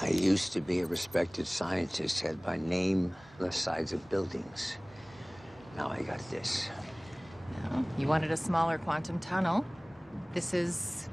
I used to be a respected scientist, head by name, the sides of buildings. Now I got this. Well, you wanted a smaller quantum tunnel. This is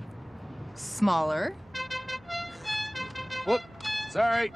smaller. Whoop. Sorry.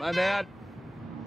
My bad.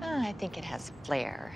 Uh, I think it has flair.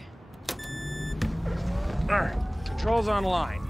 All right. Controls online.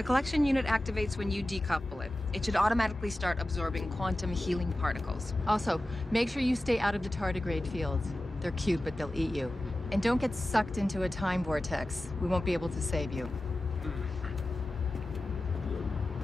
The collection unit activates when you decouple it. It should automatically start absorbing quantum healing particles. Also, make sure you stay out of the tardigrade fields. They're cute, but they'll eat you. And don't get sucked into a time vortex. We won't be able to save you.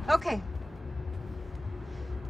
Okay.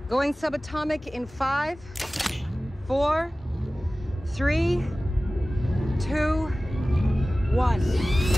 Going subatomic in five, four, three, two, one.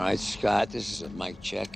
All right, Scott, this is a mic check.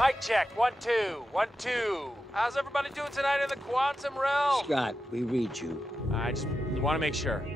Mic check. One, two. One, two. How's everybody doing tonight in the quantum realm? Scott, we read you. I just want to make sure.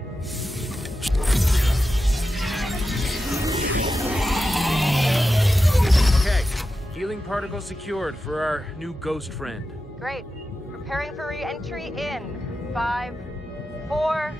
Okay. Healing particle secured for our new ghost friend. Great. Preparing for re-entry in five, four,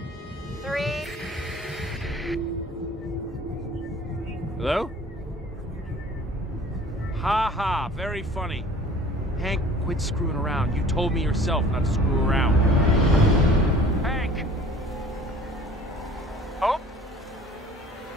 three. Hello? Ha ha, very funny. Hank, quit screwing around. You told me yourself not to screw around. Hank! Hope?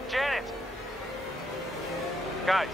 Janet! Guys.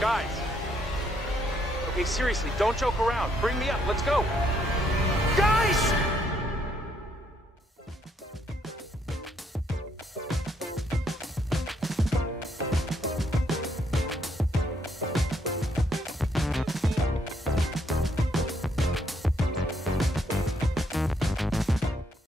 Guys. Okay, seriously, don't joke around. Bring me up. Let's go.